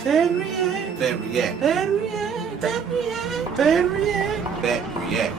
Fat React. Fat React. Fat React. Fat React. Fat React.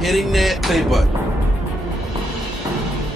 Hitting that play button.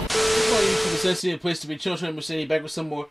Welcome to the Sensitive Place to Be Children Mercedes back with some more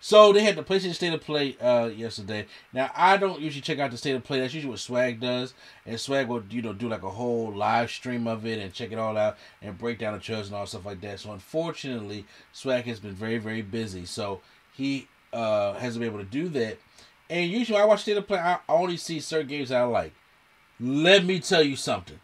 So they had the PlayStation State of Play uh, yesterday. Now I don't usually check out the State of Play. That's usually what Swag does, and Swag will you know do like a whole live stream of it and check it all out and break down the trailers and all stuff like that. So unfortunately, Swag has been very very busy, so he uh, hasn't been able to do that. And usually I watch State of Play, I only see certain games I like. Let me tell you something.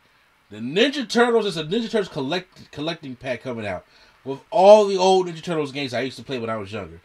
The Ninja Turtles is a Ninja Turtles collect, collecting pack coming out with all the old Ninja Turtles games I used to play when I was younger,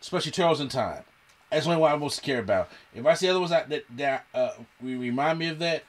especially Turtles in Time. That's the only one I most care about. If I see other ones that that, that uh, remind me of that,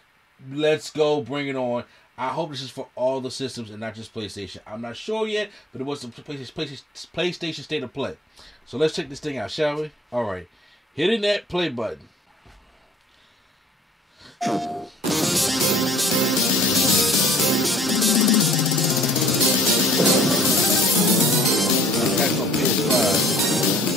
let's go, bring it on. I hope this is for all the systems and not just PlayStation. I'm not sure yet, but it was the PlayStation, State of Play. So let's check this thing out, shall we? All right, hitting that play button.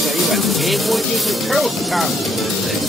You time this thing.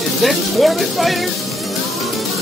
Is that Tournament Fighters?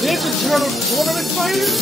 Ninja Turtle Tournament Fighters?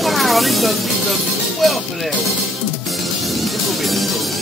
Wow, these are these are swell for that one. This will be the trophy.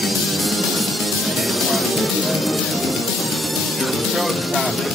Turtles time, there.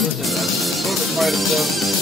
Listen, uh, Tournament Fighter stuff.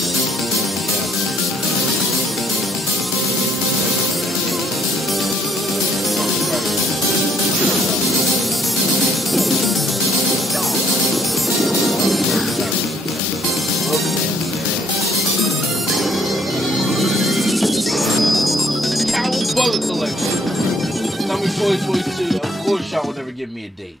2022. Of course, y'all will never give me a date.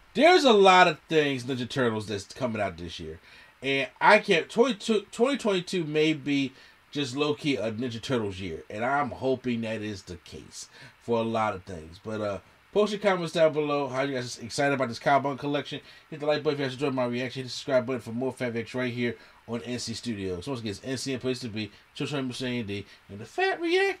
There's a lot of things Ninja Turtles that's coming out this year. And I can't. 2022 may be just low key a Ninja Turtles year. And I'm hoping that is the case for a lot of things. But, uh, Post your comments down below how you guys excited about this Cowabunga collection. Hit the like button if you guys enjoyed my reaction. Hit the subscribe button for more Fat right here on NC Studios. So once again, it's NC and Place to Be, Children Machine D, and the Fat React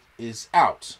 is out.